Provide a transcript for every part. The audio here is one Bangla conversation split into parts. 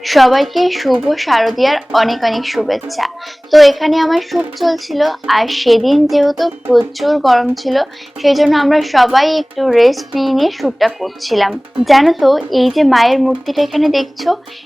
সবাইকে শুভ শারদিয়ার অনেক অনেক শুভেচ্ছা। তো এখানে আমার শুট চলছিল, আর সেদিন যেহেতু প্রচুর গরম ছিল সেই জন্য আমরা সবাই একটু রেস্ট নিয়ে নিয়ে শ্যুটটা করছিলাম। জানো তো, এই যে মায়ের মূর্তিটা এখানে দেখছ,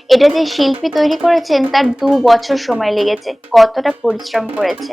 এটা যে শিল্পী তৈরি করেছেন, তার দু বছর সময় লেগেছে, কতটা পরিশ্রম করেছে।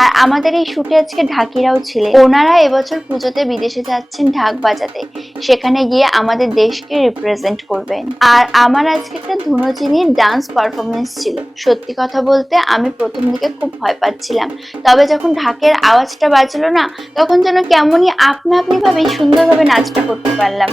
আর আমাদের এই শুটে আজকে ঢাকিরাও ছিলেন। ওনারা এবছর পুজোতে বিদেশে যাচ্ছেন ঢাক বাজাতে। সেখানে গিয়ে আমাদের দেশকে রিপ্রেজেন্ট করবেন। আর আমার আজকে একটা রোজিনীর ডান্স পারফরমেন্স ছিল। সত্যি কথা বলতে আমি প্রথম দিকে খুব ভয় পাচ্ছিলাম। তবে যখন ঢাকের আওয়াজটা বাজল না, তখন যেন কেমনই আপনা আপনিভাবেই সুন্দরভাবে নাচটা করতে পারলাম।